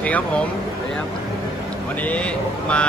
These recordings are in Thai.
เคครับผมสวัสดีครับ วันนี้มา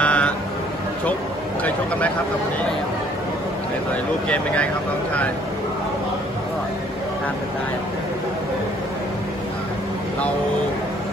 ชก เคยชกกันไหมครับกับวันนี้ไม่ครับในหน่อยรูปเกมเป็นไงครับน้องชาย ก็ตามสไตล์เรา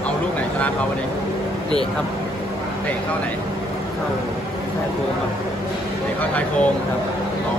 เอาลูกไหนชนะเขาวันนี้เดะครับ เตะเข้าไหน เข้าแค่โกงครับ เตะเข้าชายโครงครับ อ๋อ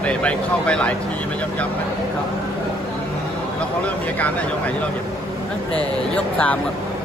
เตะไปเข้าไปหลายทีไม่ย้ำๆไหมครับอืมแล้วเขาเริ่มมีอาการได้ยกไหนที่เราเห็นตั้งแต่ยกสามครับยก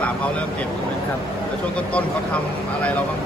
สามเขาเริ่มเจ็บใช่ไหมครับแล้วช่วงต้นๆเขาทำอะไรเราบ้าง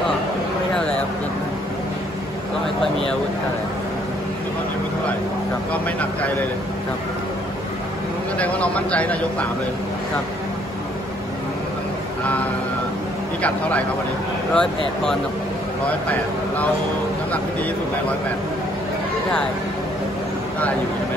ก็ไม่เท่าไหร่ครับยังก็ไม่ค่อยมีอาวุธเท่าไหร่ที่เขาไม่เท่าไหร่ครับก็ไม่หนักใจเลยเลยครับอืมแสดงว่าน้องมั่นใจนะยกสามเลยครับอืมอ่าพิกัดเท่าไหร่ครับวันนี้ร้อยแปดปอนด์ครับร้อยแปดเราน้ำหนักที่ดีที่สุดในร้อยแปดได้ได้อยู่ใช่ไหม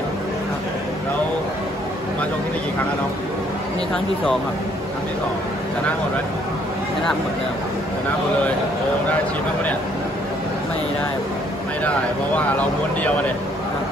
ครับแล้วมาชงที่นี่กี่ครั้งแล้วน้อง นี่ครั้งที่สองครับครั้งที่สองชนะหมดไหมชนะหมดแล้วชนะหมดเลยโอ้ได้ชีพไหมวะเนี่ยไม่ได้ ไม่ได้ เพราะว่าเราม้วนเดียวอะเด็ครับ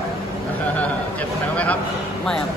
เจ็บตรงไหนบ้างไหมครับ ไม่ครับ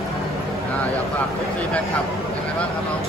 อ่าอยากฝากทุกทีแฟนคลับยังไงบ้างครับน้อง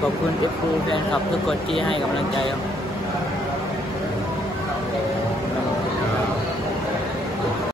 ขอบคุณ FC แฟนคลับทุกคนที่ให้กำลังใจครับ